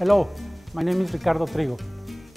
Hello, my name is Ricardo Trigo.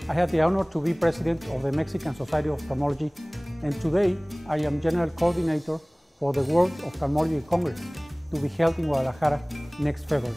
I had the honor to be president of the Mexican Society of Ophthalmology, and today I am general coordinator for the World of Ophthalmology Congress to be held in Guadalajara next February.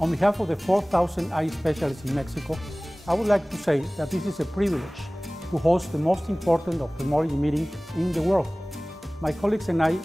On behalf of the 4,000 eye specialists in Mexico, I would like to say that this is a privilege to host the most important ophthalmology meeting in the world. My colleagues and I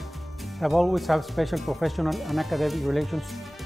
have always had special professional and academic relations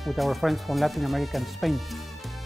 with our friends from Latin America and Spain.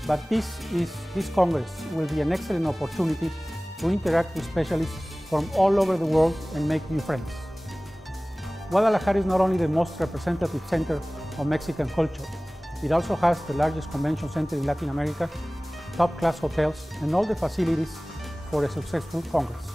But this, is, this Congress will be an excellent opportunity to interact with specialists from all over the world and make new friends. Guadalajara is not only the most representative center of Mexican culture, it also has the largest convention center in Latin America, top-class hotels, and all the facilities for a successful Congress.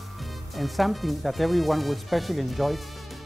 And something that everyone will especially enjoy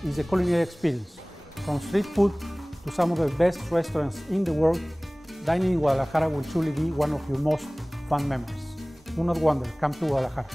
is the culinary experience. From street food to some of the best restaurants in the world, dining in Guadalajara will truly be one of your most fun memories. Do not wonder, come to Guadalajara.